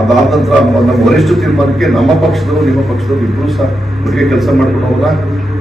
ಅದಾದ ನಂತರ ನಮ್ಮ ವರಿಷ್ಠ ತೀರ್ಮಾನಕ್ಕೆ ನಮ್ಮ ಪಕ್ಷದವರು ನಿಮ್ಮ ಪಕ್ಷದವರು ಇಬ್ಬರು ಸಹ ಒಟ್ಟಿಗೆ ಕೆಲಸ ಮಾಡ್ಕೊಂಡು ಹೋಗೋಣ.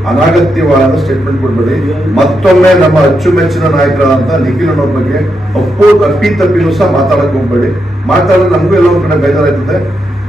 ಅನಾಗತ್ಯವಾದ ಸ್ಟೇಟ್ಮೆಂಟ್ ಕೊಡ್ಬೇಡಿ. ಮತ್ತೊಮ್ಮೆ ನಮ್ಮ ಅಚ್ಚುಮೆಚ್ಚಿನ ನಾಯಕರಾದಂತ ನಿಖಿಲ್ ಅನ್ನೋರ ಬಗ್ಗೆ ಅಪ್ಪು ಅಪ್ಪಿ ತಪ್ಪಿನೂ ಸಹ ಮಾತಾಡಕ್ ಹೋಗ್ಬೇಡಿ. ಮಾತಾಡೋದು ನಮಗೂ ಎಲ್ಲ ಒಂದ್ ಕಡೆ ಬೇಜಾರಾಯ್ತದೆ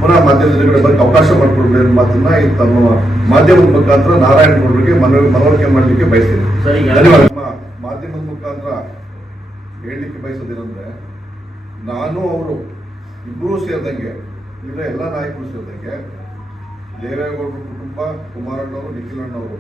ಪುನಃ ಮಾಧ್ಯಮದ ಕಡೆ ಬರಕ್ಕೆ ಅವಕಾಶ ಮಾಡಿಕೊಡ್ಬೇಡಿ ಅನ್ನೋ ಮಾತನ್ನ ಈ ತಮ್ಮ ಮಾಧ್ಯಮದ ಮುಖಾಂತರ ನಾರಾಯಣ ಗೌಡರಿಗೆ ಮನವಿ ಮನವರಿಕೆ ಮಾಡಲಿಕ್ಕೆ ಬಯಸ್ತೀನಿ. ಧನ್ಯವಾದ. ನಮ್ಮ ಮಾಧ್ಯಮದ ಮುಖಾಂತರ ಹೇಳಲಿಕ್ಕೆ ಬಯಸೋದೇನಂದ್ರೆ ನಾನು ಅವರು ಇಬ್ಬರೂ ಸೇರಿದಂಗೆ ಇದ್ರೆ ಎಲ್ಲ ನಾಯಕರು ಸೇರಿದಂಗೆ ದೇವೇಗೌಡರ ಕುಟುಂಬ, ಕುಮಾರಣ್ಣವರು, ನಿಖಿಲಣ್ಣವರು,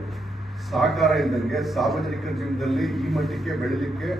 ಸಹಕಾರ ಇದ್ದಂಗೆ ಸಾರ್ವಜನಿಕ ಜೀವನದಲ್ಲಿ ಈ ಮಟ್ಟಕ್ಕೆ ಬೆಳಿಲಿಕ್ಕೆ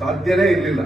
ಸಾಧ್ಯನೇ ಇರಲಿಲ್ಲ.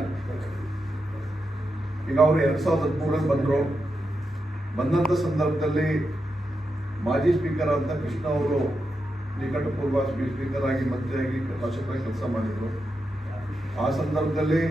ಈಗ ಅವರು ಎರಡ್ ಸಾವಿರದ ಹದಿಮೂರಲ್ಲಿ ಬಂದರು. ಬಂದಂತ ಸಂದರ್ಭದಲ್ಲಿ ಮಾಜಿ ಸ್ಪೀಕರ್ ಅಂತ ಕೃಷ್ಣ ಅವರು ನಿಕಟಪೂರ್ವ ಸ್ಪೀಕರ್ ಆಗಿ ಮಂತ್ರಿಯಾಗಿ ಶಾಸಕರಾಗಿ ಕೆಲಸ ಮಾಡಿದ್ರು. ಆ ಸಂದರ್ಭದಲ್ಲಿ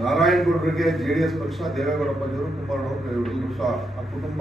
ನಾರಾಯಣಗೌಡರಿಗೆ ಜೆ ಡಿ ಎಸ್ ಪಕ್ಷ ದೇವೇಗೌಡಪ್ಪನವರು ಕುಮಾರಣ್ಣವರು ಎಲ್ಲರೂ ಸಹ ಆ ಕುಟುಂಬ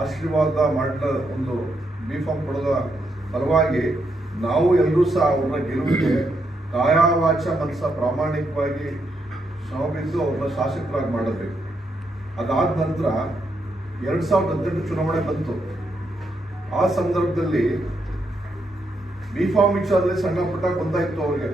ಆಶೀರ್ವಾದ ಮಾಡಿದ ಒಂದು ಬಿ ಫಾರ್ಮ್ ಕೊಡೋದ ಪರವಾಗಿ ನಾವು ಎಲ್ಲರೂ ಸಹ ಅವ್ರನ್ನ ಗೆಲುವಿಗೆ ಕಾಯಾವಾಚ ಮನಸ್ಸ ಪ್ರಾಮಾಣಿಕವಾಗಿ ಶ್ರಮ ಬಿದ್ದು ಅವ್ರನ್ನ ಶಾಸಕರಾಗಿ ಮಾಡಬೇಕು. ಅದಾದ ನಂತರ ಎರಡು ಸಾವಿರದ ಹದಿನೆಂಟು ಚುನಾವಣೆ ಬಂತು. ಆ ಸಂದರ್ಭದಲ್ಲಿ ಬಿ ಫಾರ್ಮ್ ವಿಚಾರದಲ್ಲಿ ಸಣ್ಣ ಪುಟ್ಟ ಗೊಂದಾಯಿತ್ತು ಅವ್ರಿಗೆ.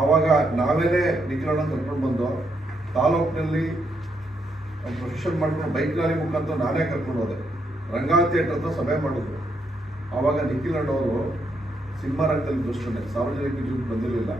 ಆವಾಗ ನಾವೇನೇ ನಿಖಿಲಣ್ಣ ಕರ್ಕೊಂಡು ಬಂದು ತಾಲೂಕಿನಲ್ಲಿ ಪ್ರೊಫೆಷನ್ ಮಾಡ್ಕೊಂಡು ಬೈಕ್ ಲಾರಿ ಮುಖಾಂತರ ನಾನೇ ಕರ್ಕೊಂಡು ಹೋದೆ. ರಂಗಾ ಥಿಯೇಟರ್ ಹತ್ರ ಸಭೆ ಮಾಡಿದ್ರು. ಆವಾಗ ನಿಖಿಲ್ ಅಣ್ಣವರು ಸಿನಿಮಾ ರಂಗದಲ್ಲಿ ದೃಷ್ಟನೆ. ಸಾರ್ವಜನಿಕ ಜೀವನ ಬಂದಿರಲಿಲ್ಲ.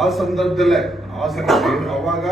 ಆ ಸಂದರ್ಭದಲ್ಲೇ, ಆ ಸಂದರ್ಭ ಆವಾಗ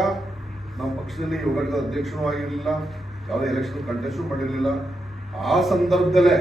ನಮ್ಮ ಪಕ್ಷದಲ್ಲಿ ಯುವಘಟಕದ ಅಧ್ಯಕ್ಷನೂ ಆಗಿರಲಿಲ್ಲ, ಯಾವುದೇ ಎಲೆಕ್ಷನ್ ಕಂಟೆಸ್ಟೂ ಮಾಡಿರಲಿಲ್ಲ. ಆ ಸಂದರ್ಭದಲ್ಲೇ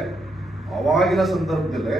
ಅವಾಗಿನ ಸಂದರ್ಭದಲ್ಲೇ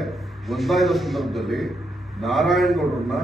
ಒಂದಾಯದ ಸಂದರ್ಭದಲ್ಲಿ ನಾರಾಯಣಗೌಡರನ್ನ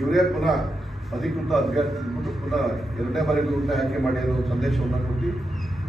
ಇವರೇ ಪುನಃ ಅಧಿಕೃತ ಅಭ್ಯರ್ಥಿ ಅಂದ್ಬಿಟ್ಟು ಪುನಃ ಎರಡನೇ ಬಾರಿ ಇವ್ರನ್ನ ಆಯ್ಕೆ ಮಾಡಿ ಅನ್ನೋ ಸಂದೇಶವನ್ನು ಕೊಟ್ಟು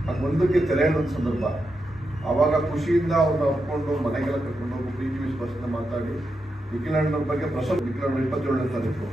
ಅದು ಮುಂದಕ್ಕೆ ತೆರೆ ಸಂದರ್ಭ. ಆವಾಗ ಖುಷಿಯಿಂದ ಅವ್ರನ್ನ ಒಪ್ಕೊಂಡು ಮನೆಗೆಲ್ಲ ಕರ್ಕೊಂಡು ಹೋಗಿ ಪ್ರೀತಿ ವಿಶ್ವಾಸದಿಂದ ಮಾತಾಡಿ ನಿಖಿಲಣ್ಣವ್ರ ಬಗ್ಗೆ ಪ್ರಸನ್ನ ನಿಖಿಲಣ್ಣ ಇಪ್ಪತ್ತೇಳನೇ ತಾರೀಕು.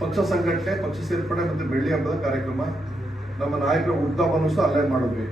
ಪಕ್ಷ ಸಂಘಟನೆ, ಪಕ್ಷ ಸೇರ್ಪಡೆ ಮತ್ತು ಬೆಳ್ಳಿ ಹಬ್ಬದ ಕಾರ್ಯಕ್ರಮ. ನಮ್ಮ ನಾಯಕರ ಉದ್ದವನ್ನು ಸಹ ಅಲ್ಲೇ ಮಾಡಿದ್ವಿ.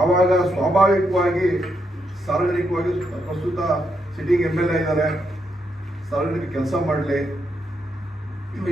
ಆವಾಗ ಸ್ವಾಭಾವಿಕವಾಗಿ, ಸಾರ್ವಜನಿಕವಾಗಿ ಪ್ರಸ್ತುತ ಸಿಟ್ಟಿಂಗ್ ಎಂ ಎಲ್ ಎ ಇದ್ದಾರೆ. ಸಾರ್ವಜನಿಕ ಕೆಲಸ ಮಾಡಲಿ.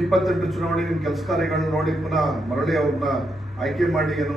ಇಪ್ಪತ್ತೆಂಟು ಚುನಾವಣೆ ನಿಮ್ಮ ಕೆಲಸ ಕಾರ್ಯಗಳನ್ನ ನೋಡಿ ಪುನಃ ಮರಳಿ ಅವ್ರನ್ನ ಆಯ್ಕೆ ಮಾಡಿ ಏನೋ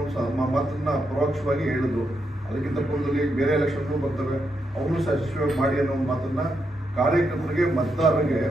ಮಾತನ್ನ ಪರೋಕ್ಷವಾಗಿ ಹೇಳಿದ್ರು. ಅದಕ್ಕಿಂತ ಪೂರ್ವದಲ್ಲಿ ಬೇರೆ ಎಲೆಕ್ಷನ್ಗಳು ಬರ್ತವೆ. ಅವನು ಯಶಸ್ವಿಯಾಗಿ ಮಾಡಿ ಅನ್ನೋ ಮಾತನ್ನ ಕಾರ್ಯಕರ್ತರಿಗೆ, ಮತದಾರರಿಗೆ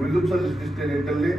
ಉಳಿದುಂಬಿಸೋ ನಿಟ್ಟಲ್ಲಿ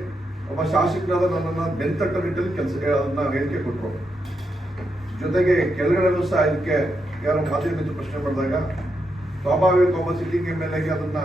ಒಬ್ಬ ಶಾಸಕರಾದ ನನ್ನನ್ನು ಬೆಂತಟ್ಟ ನಿಟ್ಟಲ್ಲಿ ಕೆಲಸ ಅದನ್ನ ಹೇಳಿಕೆ ಕೊಟ್ಟರು ಜೊತೆಗೆ ಕೆಳಗಡೆನೂ ಸಹ ಇದಕ್ಕೆ ಯಾರೋ ಮಾಧ್ಯಮ ಪ್ರಶ್ನೆ ಮಾಡಿದಾಗ ಸ್ವಾಭಾವಿಕ ಒಬ್ಬ ಸಿಟ್ಟಿಂಗ್ ಎಂ ಎಲ್ ಎಗೆ ಅದನ್ನ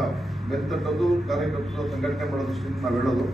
ಬೆಂತಟ್ಟೋದು ಕಾರ್ಯಕರ್ತರು ಸಂಘಟನೆ ಮಾಡೋದು ದೃಷ್ಟಿಯಿಂದ ನಾವು ಹೇಳೋದು.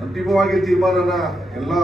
ಅಂತಿಮವಾಗಿ ತೀರ್ಮಾನನ ಎಲ್ಲ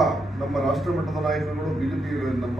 ನಮ್ಮ ರಾಷ್ಟ್ರ ಮಟ್ಟದ ನಾಯಕರುಗಳು, ಬಿಜೆಪಿ, ನಮ್ಮ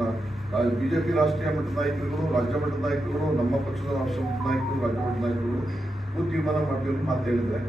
ಬಿಜೆಪಿ ರಾಷ್ಟ್ರೀಯ ಮಟ್ಟದ ನಾಯಕರುಗಳು, ರಾಜ್ಯ ಮಟ್ಟದ ನಾಯಕರುಗಳು, ನಮ್ಮ ಪಕ್ಷದ ರಾಷ್ಟ್ರ ಮಟ್ಟದ ನಾಯಕರು, ರಾಜ್ಯ ಮಟ್ಟದ ನಾಯಕರುಗಳು ತೀರ್ಮಾನ ಮಾಡ್ತೀವಿ ಮಾತು ಹೇಳಿದ್ರೆ.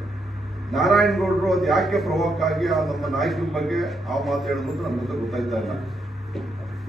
ನಾರಾಯಣಗೌಡರು ಅದು ಯಾಕೆ ಪ್ರವೋಕ್ ಆಗಿ ಆ ನಮ್ಮ ನಾಯಕರ ಬಗ್ಗೆ ಆ ಮಾತು ಹೇಳಿದ್ರು ಅಂತ ನಮ್ಮ ಗೊತ್ತ- ಗೊತ್ತಾಯ್ತಾ ಇಲ್ಲ.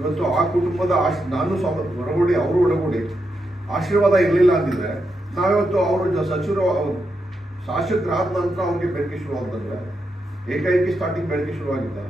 ಇವತ್ತು ಆ ಕುಟುಂಬದ ಆಶ್, ನಾನು ಹೊರಗೂಡಿ, ಅವರು ಒಳಗೂಡಿ ಆಶೀರ್ವಾದ ಇರಲಿಲ್ಲ ಅಂದಿದ್ರೆ, ನಾವಿವತ್ತು ಅವರು ಸಚಿವರು ಶಾಸಕರಾದ ನಂತರ ಅವ್ರಿಗೆ ಬೆಳಕಿಗೆ ಶುರುವಾಗಿ ಬಂದ್ರೆ ಏಕೈಕಿ ಸ್ಟಾರ್ಟಿಂಗ್ ಬೆಳಕೆ ಶುರುವಾಗಿದ್ದ.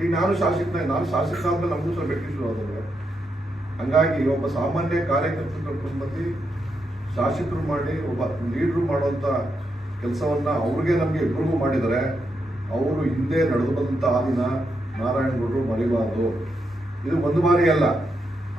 ಈಗ ನಾನು ಶಾಸಕನ ನಾನು ಶಾಸಕ ಆದ್ಮೇಲೆ ನಮಗೂ ಸಹ ಶುರು ಶುರುವಾದ್ರೆ ಹಂಗಾಗಿ ಒಬ್ಬ ಸಾಮಾನ್ಯ ಕಾರ್ಯಕರ್ತರ ಬಂದು ಶಾಸಕರು ಮಾಡಿ, ಒಬ್ಬ ಲೀಡ್ರು ಮಾಡುವಂಥ ಕೆಲಸವನ್ನ ಅವ್ರಿಗೆ ನಮಗೆ ಇಬ್ಬರಿಗೂ ಮಾಡಿದರೆ ಅವರು ಹಿಂದೆ ನಡೆದು ಬಂದಂಥ ಆ ದಿನ ನಾರಾಯಣಗೌಡರು ಮರಿಬಾರದು. ಇದು ಒಂದು ಬಾರಿ ಅಲ್ಲ.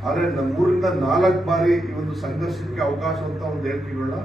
ಆದರೆ ನಮ್ಮ ಮೂರಿಂದ ನಾಲ್ಕು ಬಾರಿ ಈ ಒಂದು ಸಂಘರ್ಷಕ್ಕೆ ಅವಕಾಶ ಅಂತ ಒಂದು ಹೇಳಿಕೆಗಳನ್ನ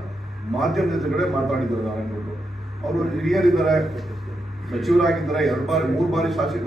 ಮಾಧ್ಯಮದ ಎದುರುಗಡೆ ಮಾತಾಡಿದ್ದಾರೆ ನಾರಾಯಣಗೌಡರು ಅವರು ಹಿರಿಯರಿದ್ದಾರೆ, ಸಚಿವರಾಗಿದ್ದಾರೆ, ಎರಡು ಬಾರಿ, ಮೂರು ಬಾರಿ ಶಾಸಕ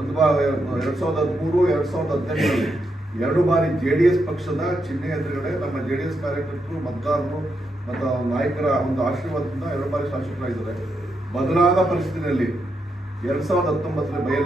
ಒಂದು ಬಾರಿ ಎರಡು ಸಾವಿರದ ಹದಿಮೂರು, ಎರಡು ಸಾವಿರದ ಹದಿನೆಂಟರಲ್ಲಿ. ಎರಡು ಬಾರಿ ಜೆ ಡಿ ಎಸ್ ಪಕ್ಷದ ಚಿಹ್ನೆ ಎದುರುಗಡೆ ನಮ್ಮ ಜೆ ಡಿ ಎಸ್ ಕಾರ್ಯಕರ್ತರು, ಮತದಾರರು ಮತ್ತು ನಾಯಕರ ಒಂದು ಆಶೀರ್ವಾದದಿಂದ ಎರಡು ಬಾರಿ ಶಾಸಕರಾಗಿದ್ದಾರೆ. ಬದಲಾದ ಪರಿಸ್ಥಿತಿಯಲ್ಲಿ ಎರಡು ಸಾವಿರದ ಹತ್ತೊಂಬತ್ತರ ಬೈ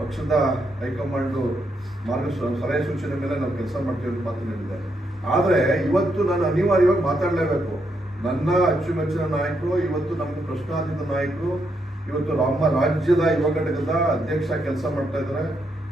ಪಕ್ಷದ ಹೈಕಮಾಂಡ್ ಮಾರ್ಗ ಸಲಹೆ ಸೂಚನೆ ಮೇಲೆ ನಾವು ಕೆಲಸ ಮಾಡ್ತೀವಿ ಅಂತ ಮಾತು ಹೇಳಿದೆ ಆದ್ರೆ ಇವತ್ತು ನಾನು ಅನಿವಾರ್ಯವಾಗಿ ಮಾತಾಡಲೇಬೇಕು. ನನ್ನ ಅಚ್ಚುಮೆಚ್ಚಿನ ನಾಯಕರು, ಇವತ್ತು ನಮ್ಮ ಪ್ರಶ್ನಾತೀತ ನಾಯಕರು, ಇವತ್ತು ನಮ್ಮ ರಾಜ್ಯದ ಯುವ ಘಟಕದ ಅಧ್ಯಕ್ಷ ಕೆಲಸ ಮಾಡ್ತಾ ಇದ್ದಾರೆ.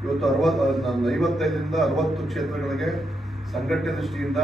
ಇವತ್ತು ಅರವತ್ ಐವತ್ತೈದರಿಂದ ಅರವತ್ತು ಕ್ಷೇತ್ರಗಳಿಗೆ ಸಂಘಟನೆ ದೃಷ್ಟಿಯಿಂದ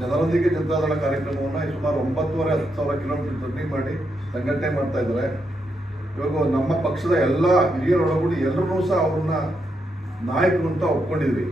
ಜನರೊಂದಿಗೆ ಜನತಾದಳ ಕಾರ್ಯಕ್ರಮವನ್ನು ಸುಮಾರು ಒಂಬತ್ತುವರೆ, ಹತ್ತು ಸಾವಿರ ಕಿಲೋಮೀಟರ್ ಜರ್ನಿ ಮಾಡಿ ಸಂಘಟನೆ ಮಾಡ್ತಾ ಇದ್ದಾರೆ. ಇವಾಗ ನಮ್ಮ ಪಕ್ಷದ ಎಲ್ಲ ಹಿರಿಯರೊಳಗೂಡಿ ಎಲ್ಲರೂ ಸಹ ಅವ್ರನ್ನ ನಾಯಕರು ಅಂತ ಒಪ್ಕೊಂಡಿದ್ವಿ.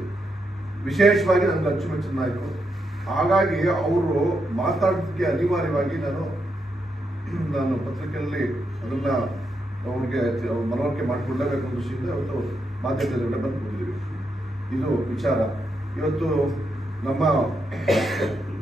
ವಿಶೇಷವಾಗಿ ನನ್ನ ಅಚ್ಚುಮೆಚ್ಚಿನ ನಾಯಕರು ಹಾಗಾಗಿ ಅವರು ಮಾತಾಡೋದಕ್ಕೆ ಅನಿವಾರ್ಯವಾಗಿ ನಾನು ನಾನು ಪತ್ರಿಕೆಯಲ್ಲಿ ಅದನ್ನ ಅವ್ರಿಗೆ ಮನವರಿಕೆ ಮಾಡಿಕೊಳ್ಳಲೇಬೇಕು ಅನ್ನೋ ದೃಷ್ಟಿಯಿಂದ ಇವತ್ತು ಮಾಧ್ಯಮದ ಎದುರುಗಡೆ ಬಂದು ಕೂತಿದ್ದೀವಿ. ಇದು ವಿಚಾರ. ಇವತ್ತು ನಮ್ಮ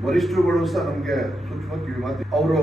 ವರಿಷ್ಠರುಗಳು ಸಹ ನಮಗೆ ಸೂಕ್ಷ್ಮ ಕಿವಿ ಮಾತು ಅವರು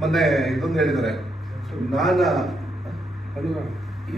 ಮೊನ್ನೆ ಇದೊಂದು ಹೇಳಿದ್ದಾರೆ. ನಾನು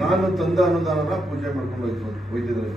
ನಾನು ತಂದ ಅನುದಾನನ ಪೂಜೆ ಮಾಡ್ಕೊಂಡು ಹೋಯ್ತು ಹೋಯ್ತಿದ್ದಾರೆ.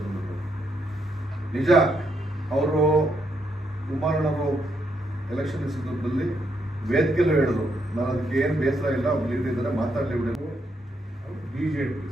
ನಿಜ, ಅವರು ಕುಮಾರಣ್ಣವರು ಎಲೆಕ್ಷನ್ ಸಂದರ್ಭದಲ್ಲಿ ವೇದಿಕೆಲ್ಲೂ ಹೇಳಿದ್ರು, ನಾನು ಅದಕ್ಕೆ ಏನು ಬೇಸರ ಇಲ್ಲ, ಅವ್ರು ಲೀಡರ್ ಇದ್ದಾರೆ, ಮಾತಾಡಲಿ ಜೆ ಬಿಜೆಪಿ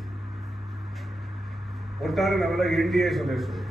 ಒಟ್ಟಾರೆ ನಾವೆಲ್ಲ ಎನ್ ಡಿ ಎ ಸದಸ್ಯರು.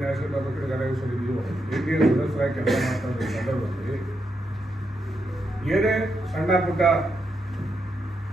ನ್ಯಾಷನಲ್ ಡೆಮೋಕ್ರೆಟಿಕ್ ಕನ್ವೆನ್ಷನ್ ಇದು ಎನ್ ಡಿ ಎ ಸದಸ್ಯರಾಗಿ ಕೆಲಸ ಮಾಡ್ತಾ ಇರೋ ಏನೇ ಸಣ್ಣ ಪುಟ್ಟ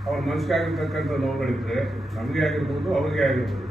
ಅವ್ರ ಮನಸ್ಸಿಗೆ ಆಗಿರ್ತಕ್ಕಂಥ ನೋವುಗಳಿದ್ರೆ ನಮಗೆ ಆಗಿರ್ಬೋದು ಅವ್ರಿಗೆ ಆಗಿರ್ಬೋದು.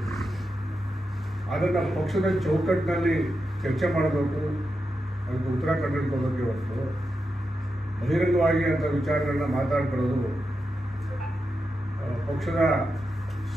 ಅದನ್ನು ಪಕ್ಷದ ಚೌಕಟ್ಟಿನಲ್ಲಿ ಚರ್ಚೆ ಮಾಡಬೇಕು. ಅದಕ್ಕೆ ಉತ್ತರ ಕಂಡುಹಿಡ್ಕೋಬೇಕು ಹೊರತು ಬಹಿರಂಗವಾಗಿ ಅಂತ ವಿಚಾರಗಳನ್ನ ಮಾತಾಡ್ಕೊಳ್ಳೋದು ಪಕ್ಷದ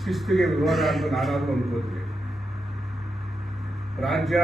ಶಿಸ್ತಿಗೆ ವಿರೋಧ ಅಂತ ನಾನಾದರೂ ಅನ್ಕೋತೀನಿ. ರಾಜ್ಯ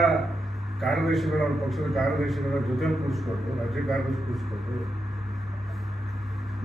ಕಾರ್ಯದರ್ಶಿಗಳ ಪಕ್ಷದ ಕಾರ್ಯದರ್ಶಿಗಳ ಜೊತೆ ಕೂರಿಸ್ಕೊಂಡು, ರಾಜ್ಯ ಕಾರ್ಯದರ್ಶಿ ಕೂರಿಸ್ಕೊಂಡು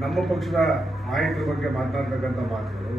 ನಮ್ಮ ಪಕ್ಷದ ನಾಯಕರ ಬಗ್ಗೆ ಮಾತನಾಡ್ತಕ್ಕಂಥ ಮಾತುಗಳು,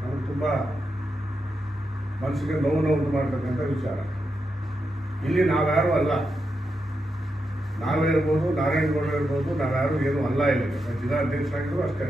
ನಮಗೆ ತುಂಬ ಮನಸ್ಸಿಗೆ ನೋವು ನೋವು ಮಾಡ್ತಕ್ಕಂಥ ವಿಚಾರ. ಇಲ್ಲಿ ನಾವ್ಯಾರು ಅಲ್ಲ. ನಾವೇ ಇರ್ಬೋದು ನಾರಾಯಣಗೌಡ ಇರ್ಬೋದು, ನಾವ್ಯಾರು ಏನು ಅಲ್ಲ ಇಲ್ಲ. ಜಿಲ್ಲಾಧ್ಯಕ್ಷರಾಗಿದ್ರು ಅಷ್ಟೇ.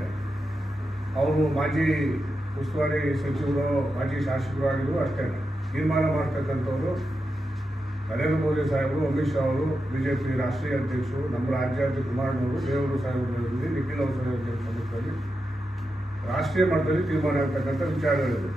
ಅವರು ಮಾಜಿ ಉಸ್ತುವಾರಿ ಸಚಿವರು, ಮಾಜಿ ಶಾಸಕರು ಆಗಿದ್ರು ಅಷ್ಟೇ. ತೀರ್ಮಾನ ಮಾಡ್ತಕ್ಕಂಥವ್ರು ನರೇಂದ್ರ ಮೋದಿ ಸಾಹೇಬರು, ಅಮಿತ್ ಶಾ ಅವರು, ಬಿಜೆಪಿ ರಾಷ್ಟ್ರೀಯ ಅಧ್ಯಕ್ಷರು, ನಮ್ಮ ರಾಜ್ಯಾಧ್ಯಕ್ಷ ಕುಮಾರಣ್ಣವರು ದೇವರು ಸಾಹೇಬರಲ್ಲಿ ನಿಖಿಲ್ ಅವರು ಸಾಹೇಬರ ಸಮ್ಮುಖದಲ್ಲಿ ರಾಷ್ಟ್ರೀಯ ಮಟ್ಟದಲ್ಲಿ ತೀರ್ಮಾನ ಆಗ್ತಕ್ಕಂಥ ವಿಚಾರಗಳಿದೆ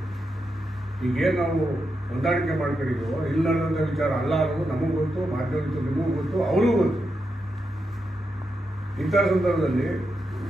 ಈಗೇನು ನಾವು ಹೊಂದಾಣಿಕೆ ಮಾಡ್ಕೊಂಡಿದ್ದೀವೋ ಇಲ್ಲ ನಡೆದಂಥ ವಿಚಾರ ಅಲ್ಲ ಅನ್ನೋದು ನಮಗೂ ಗೊತ್ತು ಮಾಧ್ಯಮಕ್ಕೆ ನಿಮಗೂ ಗೊತ್ತು, ಅವರಿಗೂ ಗೊತ್ತು. ಇಂಥ ಸಂದರ್ಭದಲ್ಲಿ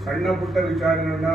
ಸಣ್ಣ ಪುಟ್ಟ ವಿಚಾರಗಳನ್ನ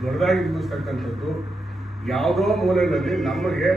ದೊಡ್ಡದಾಗಿ ಮುಗಿಸ್ತಕ್ಕಂಥದ್ದು ಯಾವುದೋ ಮೂಲೆಯಲ್ಲಿ ನಮಗೆ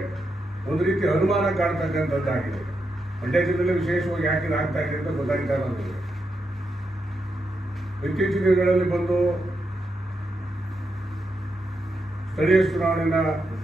ಒಂದು ರೀತಿ ಅನುಮಾನ ಕಾಡ್ತಕ್ಕಂಥದ್ದಾಗಿದೆ ಮಂಡ್ಯ ಜಿಲ್ಲೆಯಲ್ಲಿ ವಿಶೇಷವಾಗಿ ಯಾಕೆ ಇದಾಗ್ತಾ ಇದೆ ಅಂತ ಗೊತ್ತಾಗ್ತಾ ಇಲ್ಲ ಇತ್ತೀಚಿನ ದಿನಗಳಲ್ಲಿ ಬಂದು ಸ್ಥಳೀಯ ಚುನಾವಣೆನ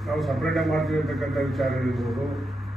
ನಾವು ಸಪ್ರೇಟಾಗಿ ಮಾಡ್ತೀವಿ ಅಂತಕ್ಕಂಥ ವಿಚಾರಗಳಿರ್ಬೋದು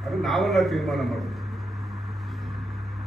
ಅದು ನಾವೆಲ್ಲ ತೀರ್ಮಾನ ಮಾಡೋದು.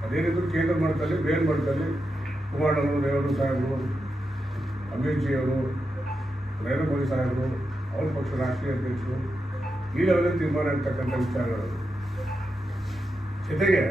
ಅದೇನಿದ್ರು ಕೇಂದ್ರ ಮಟ್ಟದಲ್ಲಿ ಮೇಲ್ ಮಟ್ಟದಲ್ಲಿ ಕುಮಾರಣ್ಣವರು ರೇವಣ್ಣ ಸಾಹೇಬರು ಅಮಿತ್ ಜಿ ಅವರು ನರೇಂದ್ರ ಮೋದಿ ಸಾಹೇಬರು, ಅವರ ಪಕ್ಷ ರಾಷ್ಟ್ರೀಯ ಅಧ್ಯಕ್ಷರು ಈ ಲೆವೆಲಲ್ಲಿ ತೀರ್ಮಾನ ಇರ್ತಕ್ಕಂಥ ವಿಚಾರಗಳು. ಜೊತೆಗೆ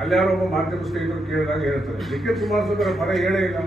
ಅಲ್ಲಿ ಯಾರೋ ಒಬ್ಬ ಮಾಧ್ಯಮ ಸ್ನೇಹಿತರು ಕೇಳಿದಾಗ ಹೇಳ್ತಾರೆ ಡಿ ಕೆ ಕುಮಾರಸ್ವಾಮಿ ಪರ ಹೇಳೇ ಇಲ್ಲ.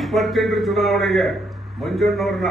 ಇಪ್ಪತ್ತೆಂಟು ಚುನಾವಣೆಗೆ ಮಂಜಣ್ಣವ್ರನ್ನ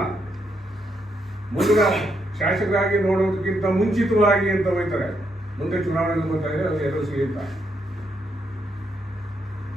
ಮುಂದಿನ ಶಾಸಕರಾಗಿ ನೋಡೋದಕ್ಕಿಂತ ಮುಂಚಿತವಾಗಿ ಅಂತ ಹೋಯ್ತಾರೆ. ಮುಂದೆ ಚುನಾವಣೆ ಗೊತ್ತಾಗಿದೆ ಅದು ಎರಡು ಸಿ ಅಂತ.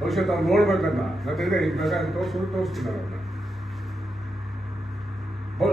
ಬಹುಶಃ ತಾವು ನೋಡ್ಬೇಕನ್ನ. ಮತ್ತೆ ಬೇಕಾದ್ರೆ ತೋರಿಸೋದು ತೋರಿಸ್ತೀನಿ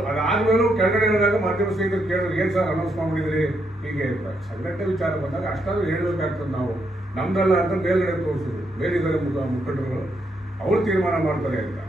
ಅದಾದ್ಮೇಲೂ ಕೆಳಗಡೆ ಹೇಳಿದಾಗ ಮಾಧ್ಯಮ ಸ್ನೇಹಿತರು ಕೇಳಿದ್ರು, ಏನು ಸರ್ ಅನೌನ್ಸ್ ಮಾಡಿದ್ರಿ ಹೀಗೆ ಸಂಘಟನೆ ವಿಚಾರ ಬಂದಾಗ ಅಷ್ಟಾದ್ರೂ ಹೇಳಬೇಕಾಗ್ತದೆ ನಾವು. ನಮ್ದಲ್ಲ ಅಂತ ಮೇಲ್ಗಡೆ ತೋರಿಸಿದ್ರು. ಮೇಲಿದ್ದಾರೆ ಮುಖ ಮುಖಂಡರು ಅವ್ರು ತೀರ್ಮಾನ ಮಾಡ್ತಾರೆ ಅಂತ.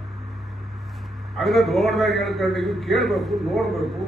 ಅದನ್ನ ದೊಡ್ಡದಾಗಿ ಹೇಳ್ಕೊಂಡಿದ್ದು ಕೇಳಬೇಕು, ನೋಡಬೇಕು,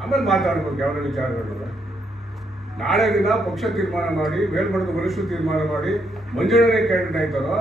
ಆಮೇಲೆ ಮಾತಾಡ್ಬೇಕು ಯಾವುದೇ ವಿಚಾರಗಳನ್ನ. ನಾಳೆ ದಿನ ಪಕ್ಷ ತೀರ್ಮಾನ ಮಾಡಿ, ಮೇಲ್ಮಟ್ಟದ ವರಿಷ್ಠರು ತೀರ್ಮಾನ ಮಾಡಿ ಮಂಜುಳನೇ ಕ್ಯಾಂಡಿಡೇಟ್ ಆಯ್ತಾರೋ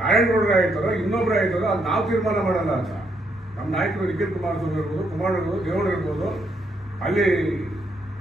ನಾರಾಯಣಗೌಡರೇ ಆಯ್ತಾರೋ ಇನ್ನೊಬ್ಬರೇ ಆಯ್ತಾರೋ, ಅದು ನಾವು ತೀರ್ಮಾನ ಮಾಡಲ್ಲ ಅಂತ. ನಮ್ಮ ನಾಯಕರು ನಿಖಿಲ್ ಕುಮಾರಸ್ವಾಮಿ ಇರ್ಬೋದು, ಕುಮಾರ್ ಇರ್ಬೋದು ದೇವರು ಇರ್ಬೋದು, ಅಲ್ಲಿ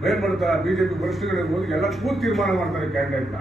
ಮೇಲ್ಮಟ್ಟದ ಬಿಜೆಪಿ ವರಿಷ್ಠಗಳು ಇರ್ಬೋದು, ಎಲ್ಲ ಕೂತ್ ತೀರ್ಮಾನ ಮಾಡ್ತಾರೆ ಕ್ಯಾಂಡಿಡೇಟ್ನ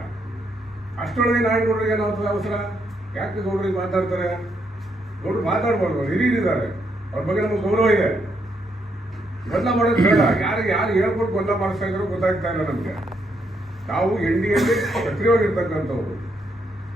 ಅಷ್ಟರೊಳಗೆ ನಾಯಕರೊಳಗೆ ಏನಾಗ್ತದೆ ಅವಸರ? ಯಾಕೆ ಗೌಡ್ರಿಗೆ ಮಾತಾಡ್ತಾರೆ? ಗೌಡ್ರು ಮಾತಾಡ್ಬಾರ್ದು ಹಿರಿಯರಿದ್ದಾರೆ ಅವ್ರ ಬಗ್ಗೆ ನಮಗೆ ಗೌರವ ಇದೆ. ಗೊಂದಲ ಮಾಡೋದು ಬೇಡ. ಯಾರಿಗೆ ಯಾರು ಹೇಳ್ಕೊಟ್ಟು ಗೊಂದಲ ಮಾಡಿಸ್ತಾ ಇದ್ರು ಗೊತ್ತಾಗ್ತಾ ಇಲ್ಲ ನಮಗೆ. ನಾವು ಎನ್ ಡಿ ಎಲ್ಲಿ ಸಕ್ರಿಯವಾಗಿರ್ತಕ್ಕಂಥವ್ರು.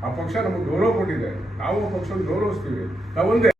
ಆ ಪಕ್ಷ ನಮಗೆ ಗೌರವ ಕೊಟ್ಟಿದೆ. ನಾವು ಆ ಪಕ್ಷವನ್ನು ಗೌರವಿಸ್ತೀವಿ. ನಾವು ಒಂದೇ.